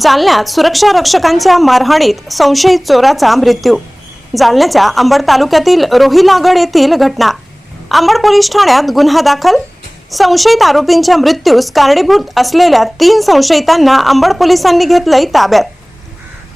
जालन्यात सुरक्षा रक्षकांच्या मारहाणीत संशयित चोराचा मृत्यू. जालन्याच्या अंबड तालुक्यातील रोहिलागड येथील घटना. अंबड पोलीस ठाण्यात गुन्हा दाखल. संशयित आरोपींच्या मृत्यूस कारणीभूत असलेल्या तीन संशयितांना अंबड पोलिसांनी घेतलंय ताब्यात.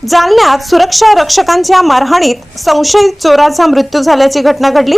जालन्यात सुरक्षा रक्षकांच्या मारहाणीत संशयित चोराचा मृत्यू झाल्याची घटना घडली.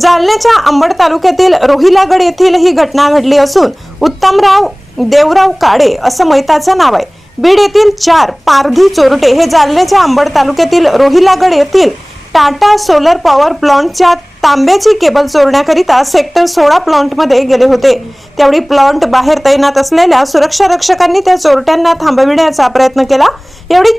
जालन्याच्या अंबड तालुक्यातील रोहिलागड येथील ही घटना घडली असून उत्तमराव देवराव काडे असं मैताचं नाव आहे. बीड येथील चार पारधी चोरटे हे जालन्याच्या आंबड तालुक्यातील रोहिलागड येथील टाटा सोलर पॉवर प्लांटच्या तांब्याची केबल चोरण्याकरिता सेक्टर सोळा प्लांटमध्ये गेले होते. त्यावेळी प्लांट बाहेर तैनात असलेल्या सुरक्षा रक्षकांनी त्या चोरट्यांना थांबविण्याचा प्रयत्न केला. एवढी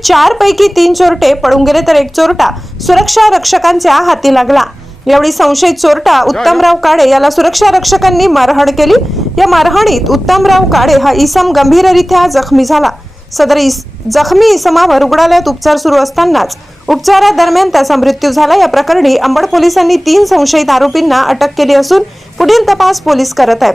चार पैकी तीन चोरटे पळून गेले तर एक चोरटा सुरक्षा रक्षकांच्या हाती लागला. यावेळी संशयित चोरटा उत्तमराव काडे याला सुरक्षा रक्षकांनी मारहाण केली. या मारहाणीत उत्तमराव काळे हा इसम गंभीररित्या जखमी झाला. सदर इस जखमी इसमावर रुग्णालयात उपचार सुरू असतानाच उपचारादरम्यान त्याचा मृत्यू झाला. या प्रकरणी अंबड पोलिसांनी तीन संशयित आरोपींना अटक केली असून पुढील तपास पोलीस करत आहेत.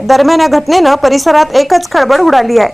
दरम्यान या घटनेनं परिसरात एकच खळबळ उडाली आहे.